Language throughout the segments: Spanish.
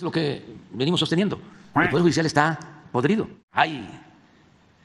Es lo que venimos sosteniendo. El Poder Judicial está podrido. Hay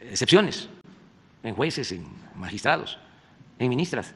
excepciones en jueces, en magistrados, en ministras.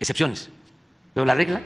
Excepciones. Pero la regla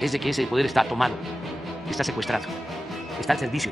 es de que ese poder está tomado, está secuestrado, está al servicio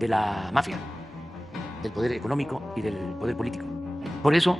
de la mafia, del poder económico y del poder político. Por eso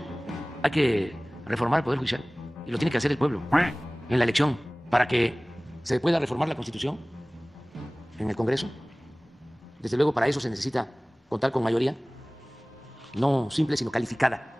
hay que reformar el Poder Judicial y lo tiene que hacer el pueblo en la elección para que se pueda reformar la Constitución en el Congreso. Desde luego para eso se necesita contar con mayoría, no simple sino calificada.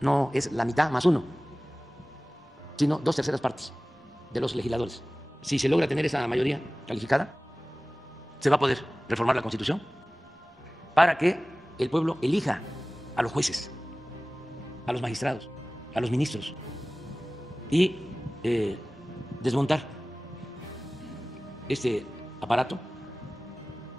No es la mitad más uno, sino dos terceras partes de los legisladores. Si se logra tener esa mayoría calificada, se va a poder reformar la Constitución para que el pueblo elija a los jueces, a los magistrados, a los ministros y eh, desmontar este aparato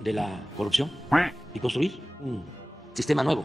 de la corrupción y construir un sistema nuevo.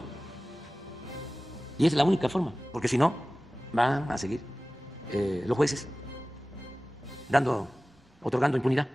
Y es la única forma, porque si no, van a seguir eh, los jueces dando, otorgando impunidad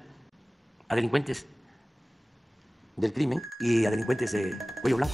a delincuentes del crimen y a delincuentes de cuello blanco.